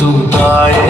ಕ್ಷಮಿಸುತ್ತಾಯೆ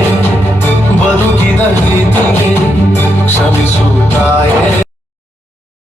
ಬದುಕಿದ ರೀತಿಗೆ ಕ್ಷಮಿಸುತ್ತಾಯೆ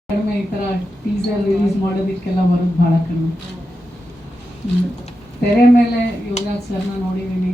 ಕಡಿಮೆ ಈ ಥರ ಟೀಸರ್ ರಿಲೀಸ್ ಮಾಡೋದಕ್ಕೆಲ್ಲ ಬರೋದು ಭಾಳ ಕಡಿಮೆ. ತೆರೆ ಮೇಲೆ ಯುವರಾಜ್ ಸರ್ನ ನೋಡಿದ್ದೀನಿ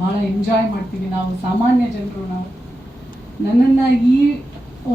ಭಾಳ ಎಂಜಾಯ್ ಮಾಡ್ತೀವಿ ನಾವು, ಸಾಮಾನ್ಯ ಜನರು ನಾವು. ನನ್ನನ್ನು ಈ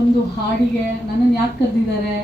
ಒಂದು ಹಾಡಿಗೆ, ನನ್ನನ್ನು ಯಾಕೆ ಕರೆದಿದ್ದಾರೆ?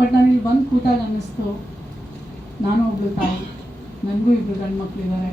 ಬಟ್ ನಾನು ಇಲ್ಲಿ ಬಂದು ಕೂತಾಗ ಅನ್ನಿಸ್ತು. ನಾನು ಒಬ್ಬಳು ತಾಯಿ. ನನಗೂ ಇಬ್ಬರು ಗಂಡು ಮಕ್ಕಳಿದ್ದಾರೆ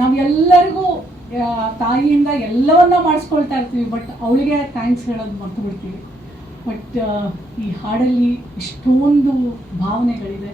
ನಾವೆಲ್ಲರಿಗೂ ತಾಯಿಯಿಂದ ಎಲ್ಲವನ್ನ ಮಾಡಿಸ್ಕೊಳ್ತಾ ಇರ್ತೀವಿ ಬಟ್ ಅವಳಿಗೆ ಥ್ಯಾಂಕ್ಸ್ ಹೇಳೋದು ಮರ್ತು ಬಿಡ್ತೀವಿ. ಬಟ್ ಈ ಹಾಡಲ್ಲಿ ಇಷ್ಟೊಂದು ಭಾವನೆಗಳಿದೆ.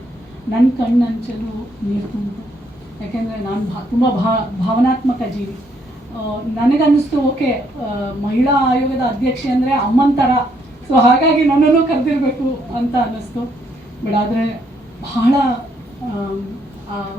ನನ್ನ ಕಣ್ಣಂಚಲು ನೀರು ತುಂಬಿತು. ಯಾಕೆಂದರೆ ನಾನು ಭಾ, ತುಂಬ ಭಾ, ಭಾವನಾತ್ಮಕ ಜೀವಿ. ನನಗನ್ನಿಸ್ತು, ಓಕೆ ಮಹಿಳಾ ಆಯೋಗದ ಅಧ್ಯಕ್ಷೆ ಅಂದರೆ ಅಮ್ಮನ ಥರ ಸೊ ಹಾಗಾಗಿ ನನ್ನನ್ನು ಕರೆದಿರಬೇಕು ಅಂತ ಅನ್ನಿಸ್ತು. ಬಟ್ ಆದರೆ ಬಹಳ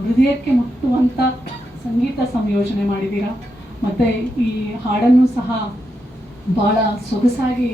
ಹೃದಯಕ್ಕೆ ಮುಟ್ಟುವಂಥ ಸಂಗೀತ ಸಂಯೋಜನೆ ಮಾಡಿದ್ದೀರಾ? ಮತ್ತು ಈ ಹಾಡನ್ನು ಸಹ ಭಾಳ ಸೊಗಸಾಗಿ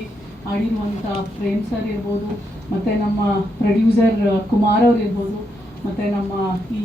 ಆಡಿರುವಂಥ ಪ್ರೇಮ್ ಸರ್ ಇರ್ಬೋದು, ಮತ್ತು ನಮ್ಮ ಪ್ರೊಡ್ಯೂಸರ್ ಕುಮಾರ್ ಅವ್ರು ಇರ್ಬೋದು, ಮತ್ತು ನಮ್ಮ ಈ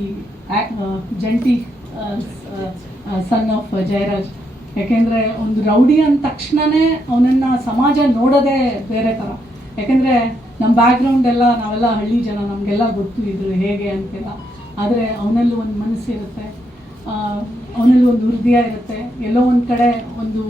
ಜಂಟಿ ಸನ್ ಆಫ್ ಜಯರಾಜ್. ಯಾಕೆಂದರೆ ಒಂದು ರೌಡಿ ಅಂದ ತಕ್ಷಣವೇ ಅವನನ್ನು ಸಮಾಜ ನೋಡೋದೇ ಬೇರೆ ಥರ ಯಾಕೆಂದರೆ ನಮ್ಮ ಬ್ಯಾಕ್ಗ್ರೌಂಡ್ ಎಲ್ಲ ನಾವೆಲ್ಲ ಹಳ್ಳಿ ಜನ, ನಮಗೆಲ್ಲ ಗೊತ್ತು ಇದ್ರು ಹೇಗೆ ಅಂತೆಲ್ಲ. ಆದರೆ ಅವನಲ್ಲೂ ಒಂದು ಮನಸ್ಸಿರುತ್ತೆ. ಅವನಲ್ಲಿ ಒಂದು ಹೃದಯ ಇರುತ್ತೆ. ಎಲ್ಲೋ ಒಂದು ಕಡೆ ಒಂದು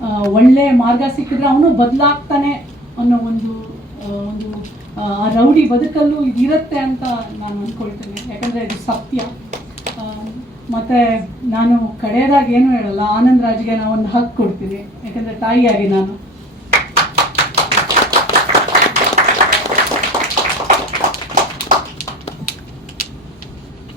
ಒಳ್ಳೆಯ ಒಳ್ಳೆ ಮಾರ್ಗ ಸಿಕ್ಕಿದ್ರೆ ಅವನು ಬದಲಾಗ್ತಾನೆ ಅನ್ನೋ ಒಂದು ಒಂದು ಆ, ರೌಡಿ ಬದುಕಲ್ಲೂ ಇದಿರುತ್ತೆ ಅಂತ ನಾನು ಅಂದ್ಕೊಳ್ತೇನೆ ಯಾಕಂದರೆ ಇದು ಸತ್ಯ. ಮತ್ತೆ ನಾನು ಕಡೆಯದಾಗಿ ಏನು ಹೇಳಲ್ಲ. ಆನಂದ್ ರಾಜ್ಗೆ ನಾವು ಒಂದು ಹಕ್ಕು ಕೊಡ್ತೀನಿ ಯಾಕಂದರೆ ತಾಯಿಯಾಗಿ ನಾನು.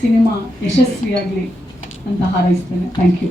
ಸಿನಿಮಾ ಯಶಸ್ವಿಯಾಗಲಿ ಅಂತ ಹಾರೈಸ್ತೇನೆ. ಥ್ಯಾಂಕ್ ಯು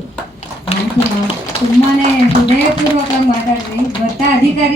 ತುಂಬಾ ಹೃದಯಪೂರ್ವಕ ಮಾತಾಡ್ರಿ ಭತ್ತ ಅಧಿಕಾರಿ